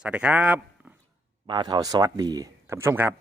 สวัสดีครับบ่าวเทาสวัสดีท่านผู้ชมครับ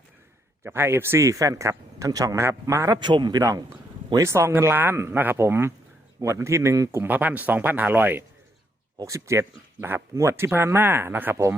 จะพาเอฟซีแฟนคลับทั้งช่องนะครับ มารับชมพี่น้องหวยซองเงินล้านนะครับผมงวดวันที่หนึ่งกลุ่มพระพันสองพันห้าร้อยหกสิบเจ็ดนะครับ งวดที่ผ่านมานะครับผม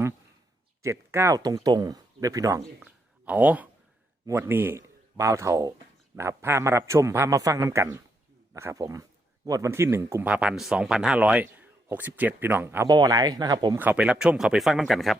เจ็ดเก้าตรงๆเด้อพี่น้อง เอางวดนี้บ่าวเทานะครับพามารับชมพามาฟังน้ำกันนะครับผมงวดวันที่หนึ่งกุมภาพันธ์สองพันห้าร้อย หกสิบเจ็ดพี่น้องเอาบอไรนะครับ ผมเข้าไปรับชมเข้าไปฟังน้ำกันครับ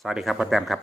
สวัสดีครับพ่อแต้มครับ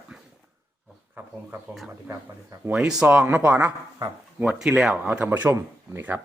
ครับผมครับผมสวัสดีครับสวัสดีครับ หวยซองเนาะพอเนาะครับ งวดที่แล้วเอาธรรมชมนี่ครับ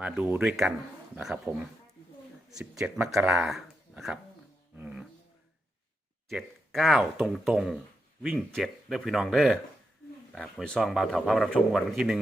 มาดูด้วยกันนะครับ ผม17มกรานะครับเจ็ดเก้าตรงตรงๆวิ่งเจ็ดเด้อพี่น้องเด้อนะครับหวยซองเบาเถาพระรับชมงวดวันที่หนึ่ง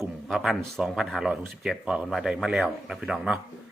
กลุ่มพระพันสองพันห้าร้อยหกสิบเจ็ดพอคนมาได้มาแล้วนะพี่น้องเนาะครับ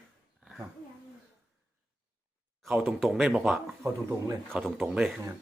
เข้าตรงๆได้บ่พอเข้าตรงๆเลยเข้าตรงๆเลยนะครับ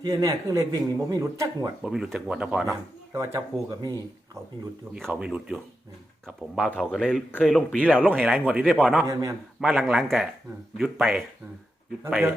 ที่แน่คือเลขวิ่งนี่ผมมีรุดจักงวดบ่มีหลุดจากงวดนะพอเนาะแต่ว่าจับคู่กับมีเขามีรุดอยู่ มีเขาไม่หลุดอยู่ อืม ครับผมบ้าวเถาก็เลยเคยลงปีแล้วลงให้หลายงวดนี้ได้พอเนาะแม่นแม่น มาหลังๆก็อืม หยุดไปอืม หยุดแล้วไป เรื่อง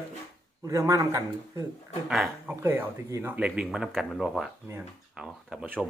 เรื่องมานำกันคือคืออาเอาเคยเอาตะกี้เนาะเหล็กวิ่งมานำกันมันบอกว่าแม่นเอาท่านผู้ชม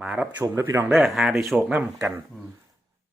มารับชมแล้วพี่น้องเด้อหาได้โชคน้ำกันอืม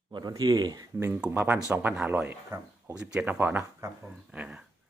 งวดวันที่หนึ่งกุมภาพันธ์สองพันห้าร้อยครับ หกสิบเจ็ดนะพอเนาะครับผมอ่า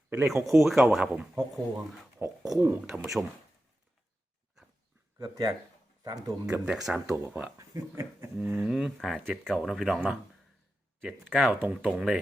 เป็นเลขหกคู่คือเก่าอะครับผมหกคู่หกคู่ท่านผู้ชม เกือบแจกสามตัวมันเกือบแตกสามตัวพออืมหาเจ็ดเก่าเนาะพี่น้องเนาะเจ็ดเก้าตรงๆเลย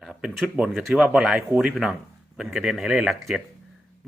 นะครับเป็นชุดบนก็ถือว่าบ่หลายคู่ที่พี่น้องเป็นกระเด็นให้เลยหลักเจ็ด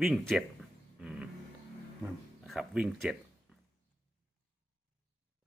วิ่งเจ็ดอืมอืมนะครับ วิ่งเจ็ด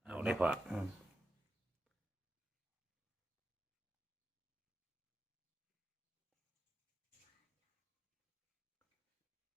เอาเลยพอ อืม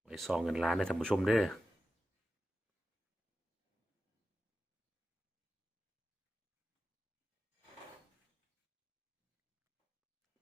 ไว้ซองเงินล้านให้ท่านผู้ชมเด้อ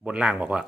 บนล่างบอกว่า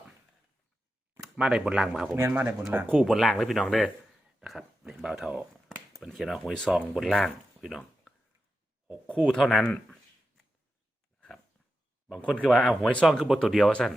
มาได้บนล่างมาครับผมแม่นมาได้บนหล่ากงคู่บนล่างไว้พี่น้องเด้อนะครับนี่บ่าวเท่าเป็นเขียนว่าหวยซองบนล่างพี่น้องหกคู่เท่านั้นครับ บางคนคือว่าเอาหวยซองคือบทตัวเดียวว่าสั้น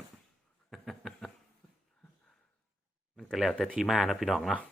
มันก็แล้วแต่ทีมานะพี่น้องเนาะนี่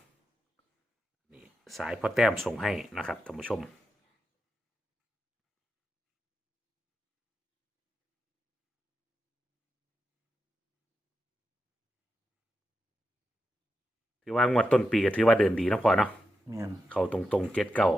สายพ่อแต้มส่งให้นะครับท่านผู้ชม ถือว่างวดต้นปีก็ถือว่าเดินดีเนาะพอเนาะแม่นเข้าตรงตรงเจ็ดเก้า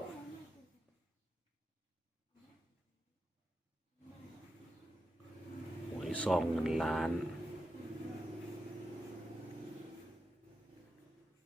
หวยซองเงินล้าน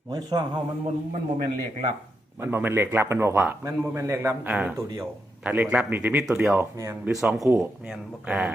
หวยซ่องเฮามันมันมันบ่แม่นเลขลับ มันบอกเป็นเลขลับมันบอกว่ามันบ่แม่นเลขลับมันอ่า มีตัวเดียวถ้าเลขลับนี่จะมีตัวเดียว แม่นหรือสองคู่ แม่นบ่เคยอ่า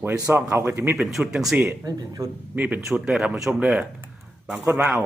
หวยซองเขาก็จะมีเป็นชุดจังสี่ มันเป็นชุดมีเป็นชุดเด้อท่านผู้ชมเด้อบางคนว่าเอา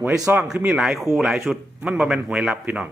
หวยซ่องคือมีหลายคู่หลายชุด มันบ่แม่นหวยลับพี่น้อง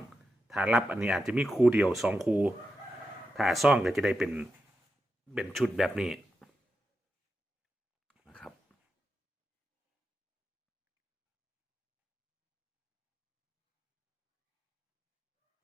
ถ้าลับอันนี้อาจจะมีคู่เดียวสองคู่ถ้าซ่องก็จะได้เป็นเป็นชุดแบบนี้นะครับ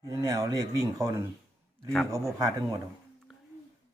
นี่แนวเลขวิ่งเขานั่นวิ่งเขาบ่พลาดทั้งหมดหรอก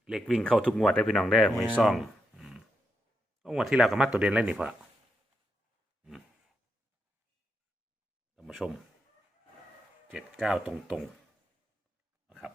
เลขวิ่งเข้าทุกงวดได้อพี่น้องได้อหวยซ่องอืมเอางวดที่แล้วก็มาตัวเด่นเลยนี่พ่ออืมท่านผู้ชมเจ็ดเก้าตรงๆนะครับ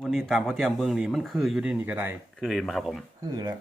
วันนี้ตามเขาเตรียมเบิ่งนี่มันคืออยู่ในนี่ก็ได้คือเห็นไหมครับผม คือแล้ว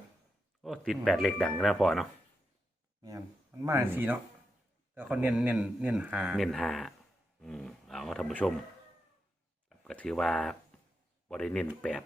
โอ้ติดแปดเลขดังนะพอเนาะแม่น มันมาจังซี่เนาะแต่เขาเน้นเน้นเน้นหาเน้นหาอืมเอาท่านผู้ชม ก็ถือว่าบริเน้นแปด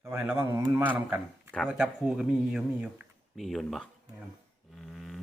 แต่ว่าให้ระวังมันมานํกันครับแล้วจับคู่ก็มีอยู่มีอยู่มีอยุนบ่แม่นอืม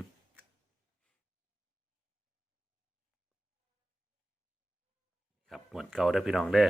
ครับหมวดเก่าได้อพี่น้องเด้อ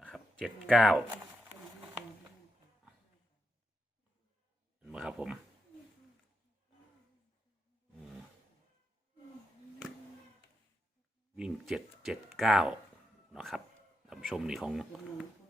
นะครับเจ็ดเก้าเห็นไหมครับผมอืม วิ่งเจ็ดเจ็ดเก้านะครับท่านผู้ชมนี่ของ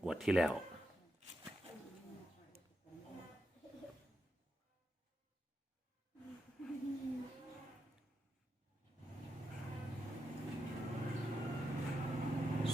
งวดที่แล้ว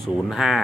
ศูนย์ห้า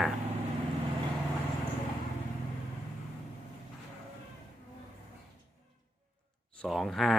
สองห้า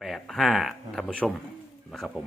แปดห้าท่านผู้ชมนะครับผม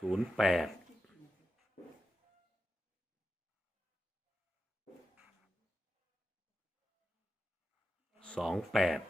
ศูนย์แปดสองแปด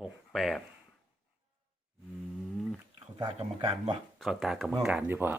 หกแปด ตากรรมการบ่เข้าตากรรมการดีพอ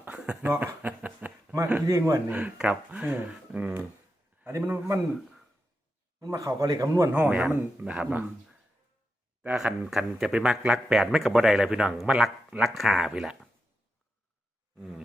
เนาะมากที่เรียกว่านี่ครับเอออืมอันนี้มันมันมันมาเข้ากับเลขคำนวณห้องแม่นะนมันนะครับอืเนาะมถ้าคันคันจะไปมักรักแปดไม่กับบ่ได้เลยพี่น้องมารักรักหาพี่ละอืม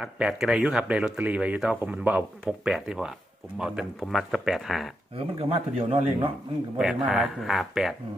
รักแปดก็ได้อยุครับได้ลอตเตอรี่ไว้อยู่แต่ว่าผมมันบ่เอาพกแปดที่พอผมเอาแต่ผมมักแต่แปดหาเออมันก็มาตัวเดียวเนาะเลขเนาะมันก็บ่แปได้ดมาหาหลายตัวหาแปดอืม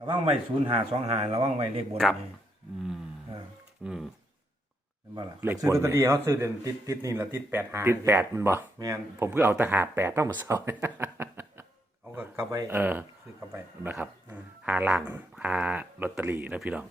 ระวังไว้ศูนย์หาสองหาระวังไว้เลขบนครับ นี่อืม เอออืม เห็นบ่ล่ะเลขบน ซื้อลอตเตอรี่เขาซื้อเด่นติดติดนี่ละติดแปดหาติดแปดมันบ่แม่นผมก็เอาแต่หาแปดต้องมาเศร้า เอาก็กลับไปเออ ซื้อกลับไปนะครับอืมหาล่างหาลอตเตอรี่นะพี่น้อง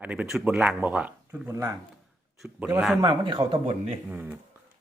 อันนี้เป็นชุดบนล่างบ่พ่อชุดบนล่างชุดบนแต่ว่าล่าส่ง วนมากมันจะเข้าตะบนนี่อืม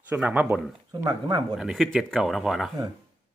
ส่วนมากมาบน ส่วนมากจะมาบนอันนี้คือเจ็ดเก่านะพ่อเนาะเออ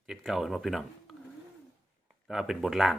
เจ็ดเก้าเห็นไหมพี่น้อง ก็เป็นบนล่าง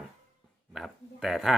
นะครับ แต่ถ้า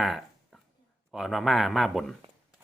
พอมามามาบน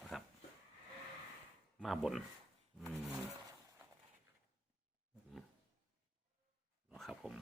นะครับ มาบนนะครับผม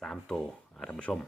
สามตัวอ่าท่านผู้ชม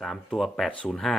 สามตัวแปดศูนย์ห้า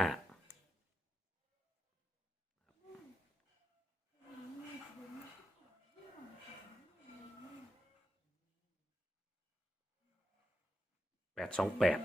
แปดสองแปด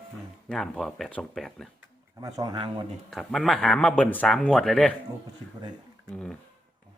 งามพอแปดสองแปดเนี่ยถ้ามาสองหางงวดนี่ครับมันมาหามาเบิ่นสามงวดเลยเด้ โอ้ก็คิดว่าได้อืม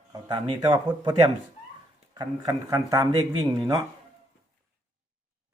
เขาตามนี้แต่ว่าพอพอเทียมคันคันคันตามเลขวิ่งนี่เนาะ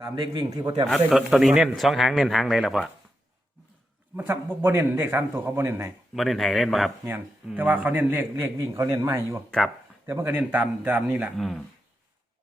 ตามเลขวิ่งที่พอเทียมอะได้ตัวตัวนี้เน้นสองหางเน้นหางไหนล่ะพ่อมันสับบ่เน้นเลขสามตัวเขาบ่เน้นให้มาเน้นให้เล่นมาครับแม่นแต่ว่าเขาเน้นเลขเลขวิ่งเขาเน้นมาให้อยู่กับ แต่มันก็เน้นตามตามนี่แหละอืม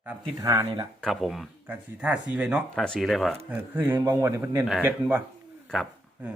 ตามติดหานี่แหละครับผมการสีท่าสีไว้เนาะถ้าสีเลยพ่อ เออคืออย่างบางวันนี่เพิ่นเน้นอ่าเจ็ดแม่นบ่ครับ เออ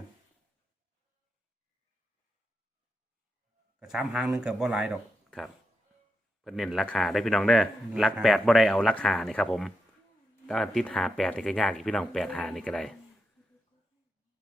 ก็สามหางหนึงก็บ่หลายดอก ครับเพิ่นเน้นราคาได้พี่น้องเด้ออืมรักแปดบ่ได้เอาราคานี่ครับผมถ้าติดหาแปดนี่ก็ยากอีกพี่น้องแปดหานี่ก็ได้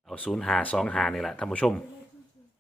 เอาศูนย์หาสองหานี่แหละท่านผู้ชม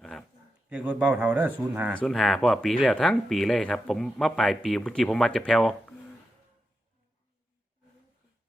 นะครับเลขรถเบาเท่าเด้อศูนย์หาศูนย์หาเพราะว่าปีที่แล้วทั้งปีเลยครับ ผมมาปลายปีเมื่อกี้ผมมาจะแผ่ว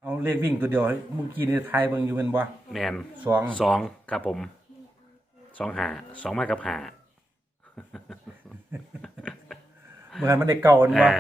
เอาเลขวิ่งตัวเดียวเมื่อกี้นี่ทายเบิ่งอยู่เป็นบ่แมนสองสองครับผมสองหาสองมากับหาเมื่อมันได้เก่าอันบ่อ่า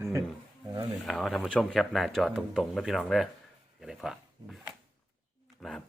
อืมเออนี่เอาท่านผู้ชมแคปหน้าจอตรงๆนะพี่น้องเด้ออย่าได้พลาดนะครับ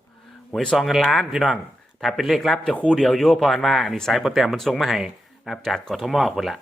หวยซองเงินล้านพี่น้อง ถ้าเป็นเลขลับจะคู่เดียวโยพรมาอันนี้สายโปรแตมมันส่งมาให้นะครับจากกทมคนละ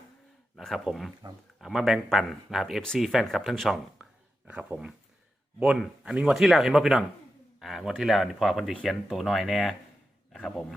นะครับ ผมครับเอามาแบ่งปันนะครับ FC แฟนคลับทั้งช่องนะครับผม บน อันนี้งวดที่แล้วเห็นป่ะพี่น้อง อ่างวดที่แล้วนี่พอเพันธิเขียนตัวน้อยแน่นะครับผม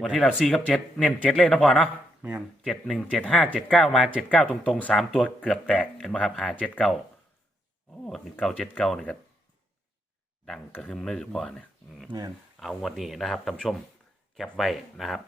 งวดที่แล้วสี่กับเจ็ดเน้นเจ็ดเลยนะพอเนาะแม่นเจ็ดหนึ่งเจ็ดห้าเจ็ดเก้ามาเจ็ดเก้าตรงๆสามตัวเกือบแตกเห็นไหมครับหาเจ็ดเก้าโอ้นี่เก้าเจ็ดเก้านี่ก็ดังกระหึ่มลือพอเนี่ยอืม แม่นเอางวดนี้นะครับท่านผู้ชมแคปไว้นะครับ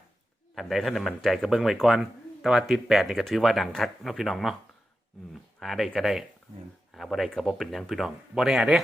ท่านใดท่านใดมั่นใจก็เบิ้งไว้ก่อน แต่ว่าติดแปดนี่ก็ถือว่าดังคักเนาะพี่น้องเนาะอืมหาได้ก็ได้ แม่น หาบ่ได้ก็บ่เป็นหยังพี่น้องบ่แน่เด้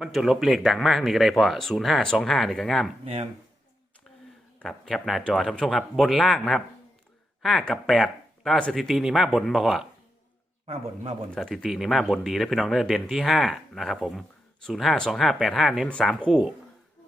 มันจะลบเลขดังมากนี่ก็ได้พอศูนย์ห้าสองห้านี่ก็งาม แม่นครับแคปหน้าจอท่านผู้ชมครับ บนล่างนะครับห้ากับแปดถ้าสถิตินี่มาบนบ่พอมาบนมาบนสถิตินี่มาบนดีแล้วพี่น้องเด้อเด่นที่ห้านะครับผมศูนย์ห้าสองห้าแปดห้าเน้นสามคู่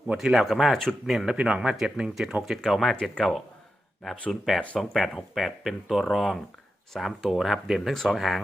งวดที่แล้วก็มาชุดเน้นแล้วพี่น้องมาเจ็ดหนึ่งเจ็ดหกเจ็ดเก้ามาเจ็ดเก้านะครับศูนย์แปดสองแปดหกแปดเป็นตัวรองสามตัวนะครับ เด่นทั้งสองหาง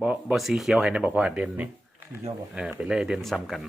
บ่บ่สีเขียวให้นะบอกว่าเด่นนี่ที่เดียวบ่เออไปเลยเด่นซ้ำกัน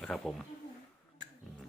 นะครับผมอืม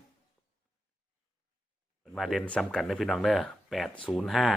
เป็นมาเด่นซ้ำกันนะพี่น้องเด้อแปดศูนย์ห้า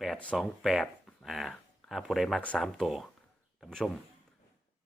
แปดสองแปดอ่าถ้าผู้ใดมักสามตัวท่านผู้ชม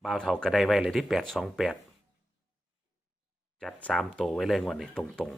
บ่าวเท่าก็ได้ไว้เลยที่แปดสองแปดจัดสามตัวไว้เลยงวดนี้ตรง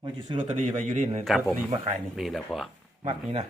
เมื่อกี้ซื้อลอตเตอรี่ไปอยู่ดินเลยครับลอตผมเตอรี่มาขายนี่ๆนี่แหละพ่อมัดนี้นะ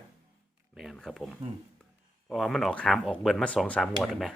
แม่นครับผม อืมเพราะ ว่ามันออกขามออกเบิร์นมาสองสามงวดใช่ไหม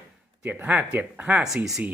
เจ็ดห้าเจ็ดห้าสี่สี่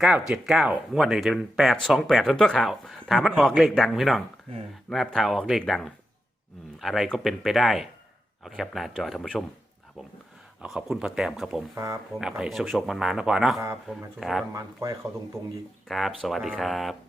เก้าเจ็ดเก้างวดนี้จะเป็นแปดสองแปดทั้งตัวข่าว ถามมันออกเลขดังพี่น้องอืมนะครับถ้าออกเลขดัง อืมอะไรก็เป็นไปได้ เอาแคปหน้าจอท่านผู้ชมครับผม เอาขอบคุณพ่อแต้มครับผมครับผมเอาไปครับผมโชคๆมันๆนะพ่อเนาะครับผมให้สุขครับมันๆค่อยเข้าตรงๆอีก ครับ สวัสดีครับ